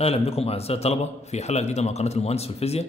أهلا بكم أعزائي الطلبة في حلقة جديدة مع قناة المهندس في الفيزياء.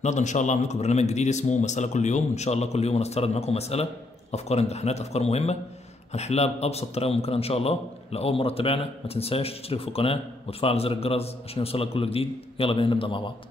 النهارده إن شاء الله اعمل لكم برنامج جديد اسمه مسألة كل يوم. إن شاء الله كل يوم هنستعرض معاكم مسألة أفكار امتحانات أفكار مهمة. هنحلها بأبسط طريقة ممكنة إن شاء الله. لأول مرة تتابعنا ما تنساش تشترك في القناة وتفعل زر الجرس عشان يوصلك كل جديد. يلا بينا نبدأ مع بعض.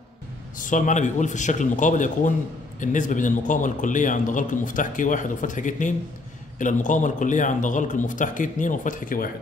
السؤال معانا بيقول في الشكل المقابل يكون النسبة بين المقاومة الكلية عند غلق المفتاح كي واحد وفتح كي اتنين إلى المقاومة الكلية عند غلق المفتاح كي اتنين وفتح كي واحد.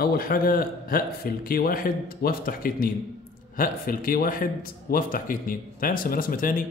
أول حاجة هقفل K واحد وافتح K اتنين. هقفل K واحد وافتح K اتنين. تعال نرسم رسم تاني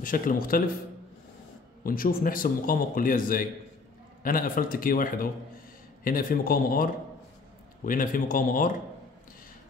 بشكل مختلف ونشوف نحسب المقاومة الكلية إزاي. أنا قفلت K واحد أهو. هنا في مقاومة R وهنا في مقاومة R.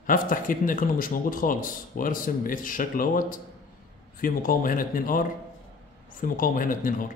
هفتح K اتنين كأنه مش موجود خالص. وأرسم بقية الشكل أهوت. في مقاومة هنا اتنين R وفي مقاومة هنا اتنين R.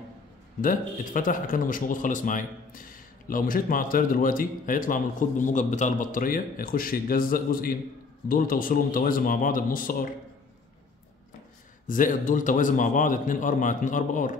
ده اتفتح كأنه مش موجود خالص معايا. لو مشيت مع التيار دلوقتي هيطلع من القطب الموجب بتاع البطارية هيخش يتجزأ جزئين. دول توصيلهم توازي مع بعض بنص R. زائد دول توازي مع بعض اتنين R مع اتنين R ب R.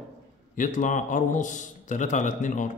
يطلع R ونص تلاتة على اتنين R.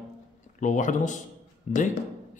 اللي هو واحد ونص. دي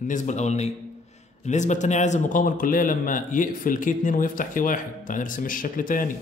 النسبة الأولانية. النسبة التانية عايز المقاومة الكلية لما يقفل K اتنين ويفتح K واحد. تعال نرسم الشكل تاني.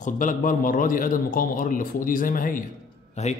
خد بالك بقى المرة دي ادي المقاومة R اللي فوق دي زي ما هي. أهي.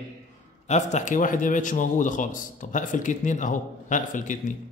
افتح K واحد دي مبقتش موجودة خالص. طب هقفل K اتنين اهو هقفل K اتنين.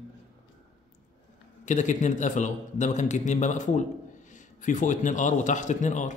كده K اتنين اتقفل اهو. ده مكان K اتنين بقى مقفول. في فوق اتنين R وتحت اتنين R.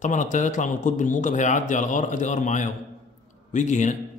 طبعا التيار يطلع من القطب الموجب هيعدي على R ادي R معايا اهو. ويجي هنا.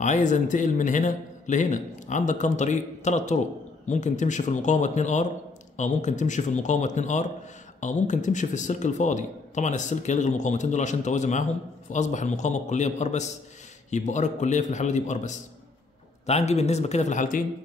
عايز انتقل من هنا لهنا. عندك كام طريق؟ تلات طرق. ممكن تمشي في المقاومة 2 R أو ممكن تمشي في المقاومة 2 R. أو ممكن تمشي في السلك الفاضي. طبعا السلك يلغي المقاومتين دول عشان توازي معاهم فأصبح المقاومة الكلية ب R بس يبقى R الكلية في الحالة دي ب R بس. تعال نجيب النسبة كده في الحالتين.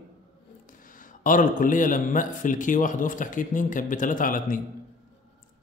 R الكلية لما أقفل K واحد وأفتح K اتنين كانت بتلاتة على اتنين.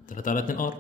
تلاتة على اتنين R.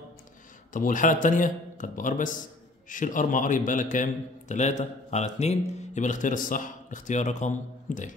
طب والحالة التانية كانت ب R بس. شيل R مع R يبقى لك كام؟ تلاتة على اتنين. يبقى الاختيار الصح الاختيار رقم د